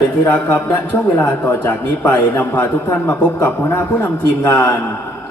เป็นที่รักครับและช่วงเวลาต่อจากนี้ไปนำพาทุกท่านมาพบกับหัวหน้าผู้นำทีมงาน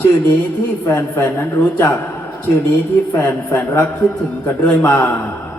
ชื่อนี้ที่แฟนๆนั้นรู้จัก ชื่อนี้ที่แฟนๆรักคิดถึงกันเรื่อยมา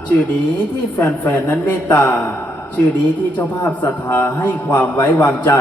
ชื่อนี้ที่แฟนๆนั้นเมตตา ชื่อนี้ที่เจ้าภาพศรัทธาให้ความไว้วางใจ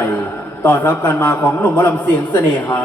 ต้อนรับการมาของหนุ่มมลำเสียงเสน่หา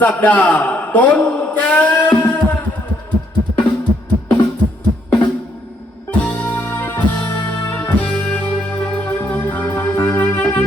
สักดาต้นแก้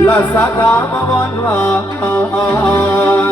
ละสักดามาวันวา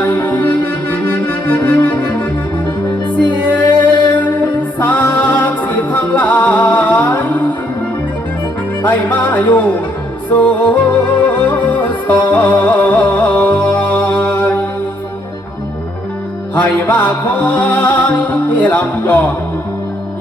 ยเสียงสากสีทั้งหลายให้มาอยู่สู่ซอยให้มาคอยลำยอง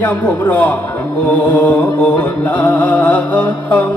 ยามผมรอโอ้ลัง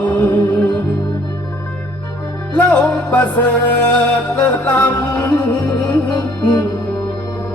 ลงประเสริฐเลิศล้ำ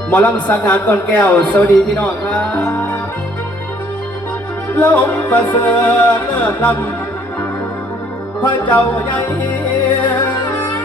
หมอลำสักงานก้อนแก้ว สวัสดีพี่น้องครับลงประเสริฐเลิศล้ำพระเจ้าใหญ่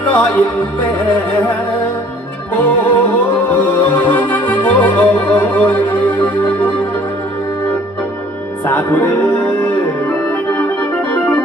รออินเปโอ้ยสาธุเด้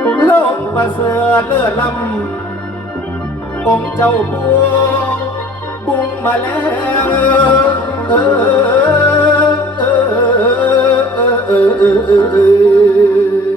อโลกประเสริฐเลิศล้ำ องค์เจ้าบัวบุงมาแล้วเออเออเออเออเออเออเออ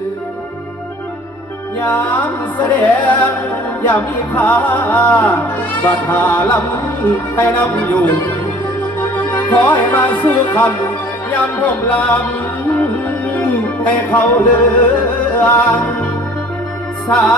ยามแสดงยามมีค่าบัดหาลำให้นำอยู่ขอให้มาสู้คำยามผมลำให้เขาเลืองสา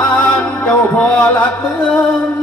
รเจ้าพอลักเมือง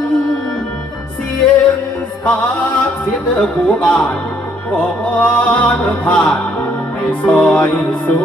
สากเสียเด้อกูบ้านขอนผ่านให้ซอยสู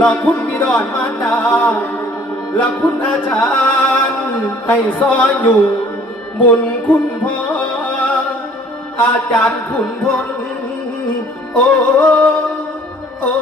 ละคุณมีดอนมารดาละคุณอาจารย์ให้ซอยอยู่ บุญคุณพ่อ อาจารย์คุณพลโอ้โอ้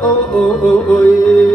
โอ้โอ้โอ้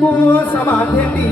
ผู้สมานเพลงดี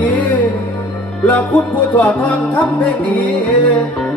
และคุณผู้ถวดทางทำเพลงดี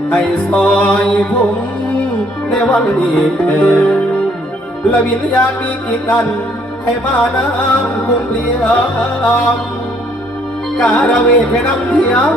ให้ซอยผมในวันนี้และวิญญาณมีกิจนั้นให้มาน้ำคุมเลี้ยงการเวทนำเทียม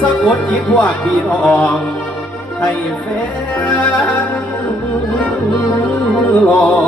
สะกดจิตวาพี่น้องให้แฟนรออย่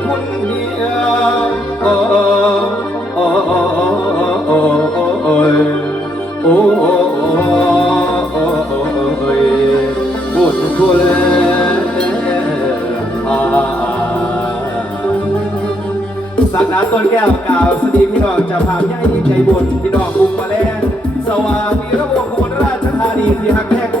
สักดาต้นแก้วกล่าวสวัสดีพี่น้องจะพามย่ายใจบุญพี่น้องบุงมาแล้งสวามีระวงโคนราชธานีที่หักแท้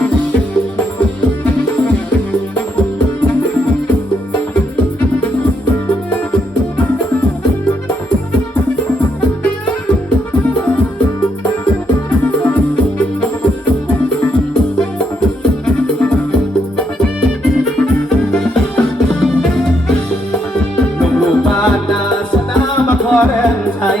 มาของไทย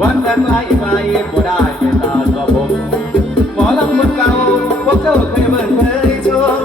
วันกันไล่ไปบ่ได้เมตตาก็ผมหมอลำคนเก่าพวกเจ้าเคยเบิ่นเคยชม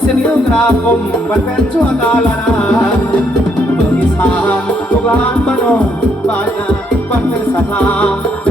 เสียนิ้วกราคมวันเป็นชั่วกาลนานเมืองอีสานทุกลานบ้านนองบ้านนาวันเป็นสถาน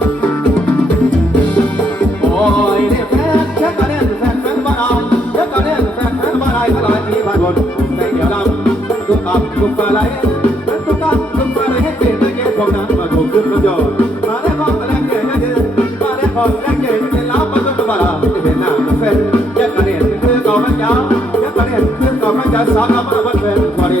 ของนั้นมาถูกขึ้นรถยนต์มาได้ของแรงเกิดก็คือมาได้ของอนแรกเย็นเย็นแล้วมันต้องกระบาดไม่เห็นหน้าเป็นยักษ์กระเด็นคือเก่ามันยาวยักษ์กระเด็นคือเก่ามันยาวสาวกับมันเป็นพอดี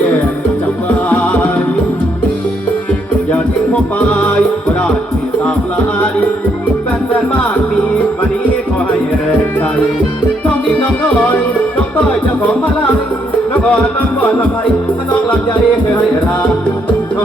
จับไว้อย่าทิ้งผมไปก็ได้ที่ตามลาดีแฟนแฟนบ้านมีวันนี้ขอให้แรงใจท้องนี้น้องน้อยน้องต้อยเจ้าของมาลายน้องอ่อนน้องอ่อนน้องลำใหญ่เคยให้ราท้องนี้น้องตายน้องไปก็แรงเลยน้องสู้แฟนแฟนทั่วทุกชมรมแฟนแฟนทั่วทุกชมรมเชื่อเชื่อกระผมให้ดังนา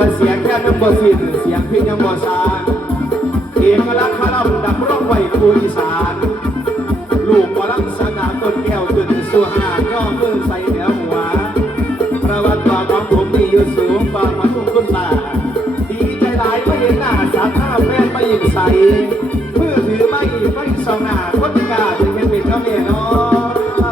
ละเสียงแค่น้ำบ่สิ้นเสียงพี่ยังบ่สางเอกลักษณ์คารำดับร้องไว้คูอีสาน ลูกบอลังสนาต้นแก้วขึ้นสู่หาดย่อมือใส่เหนือหัว ประวัติความของผมนี่อยู่สูงบางมาตุ้มตุ้มตาดีใจหลายไม่เห็นหน้าสาท่าแม่ไม่ยิงใส่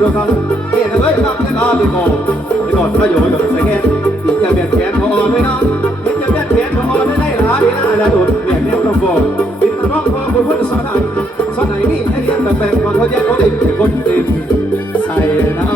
ดวงกันเห็นเลยรักที่ตาที่โกที่ก่อนประโยชน์กับสียงที่จะเบียดแขนพอไม่นอนที่จะเบียดแขนพอไม่ได้หลายนะแล้วดุดเบียดแนวต้องโกติดตะร้องพอบุญพุทธสอนไหนสอนไหนนี่ไอ้เรียนแบบแบบคนเขาแยกเขาเด็กเป็นคนติดใส่น้ำ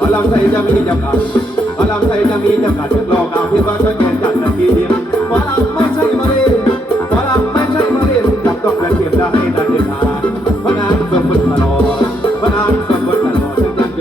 พลังใจจะมีจำกัดพลังใจจะมีจำกัด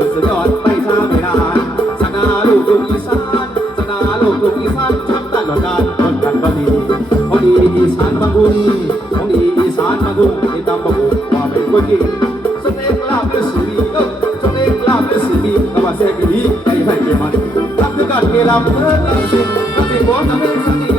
อดถึงยังหยุดสุดยอดไม่ช้าไม่นานสนาลูกทุ่งอีสานสนาลูกทุ่งอีสานชักตลอดการคนกันพอดีพอดีอีสานบางบุญของดีอีสานบางบุญที่ตามบางบุญว่าเป็นคนดีสเต็กลาบด้วยสีดีเออสเต็กลาบด้วยสีดีกว่าเสกดีไอ้ไผ่เกี่ยมันรับด้วยกันเกี่ยลำเออลำสิลำสิบนลำเป็นสติ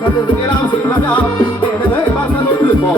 สติเกี่ยลำสิลำยาวเอ๋เฮ้ยบ้านถนนลื่นบ่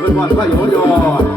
เป็นวันพระโยยอด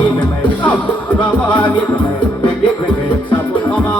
ำนองก็ฮามีเป็นไปเอ้าสำนองก็ฮามีเป็นไปเด็กเด็กเด็กเด็กสาวคนออกมา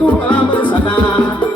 ทุกลามือสนา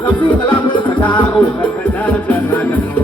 ลำซีกลามือสนาโอ้กันกันนะเชิญมาจันทร์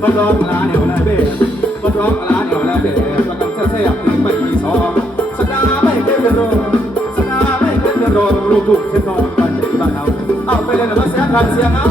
ก็ร้องลาเดียวละเบ้ก็ร้องลาเดียวละเบ้ประกำเสียเสียตีไม่มีสองสนาไม่เป็นโรสนาไม่เป็นโรลูกทุกเส้นทางบ้านใจบ้านเราเอาไปเลยนะมาเสียกันเสียงเอา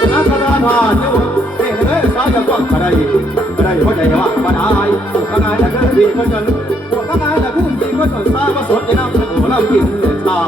ชนะกระดานผ่านอยู่เฮ้ยเฮ้ยสายจะกว้างกระไดกระไดหัวใจว่าบ้านไอ้ข้างในแต่ก็ดีคนจนข้างในแต่ผู้หญิง ก็จนซาก็สดจะนั่งโอ้เรากินชา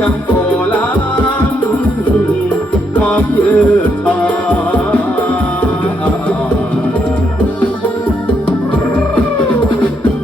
ยังโอลามมองยืดท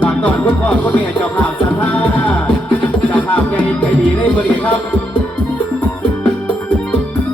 ฝากตอนคุณพ่อคุณแม่เจ้าภาพสัทธาเจ้าภาพใจใจดีในบริครับ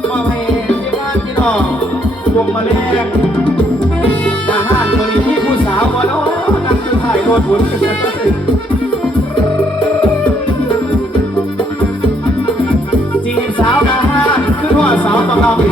มอบให้ที่บ้านพี่น้องวงมาแรงทหารบริที่ผู้สาวมาโน้นั่งอยู่ถ่ายรถบุญ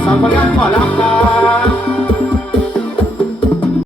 สาวนาฮานคืองเราอีกสองคนกันก่อนรับลา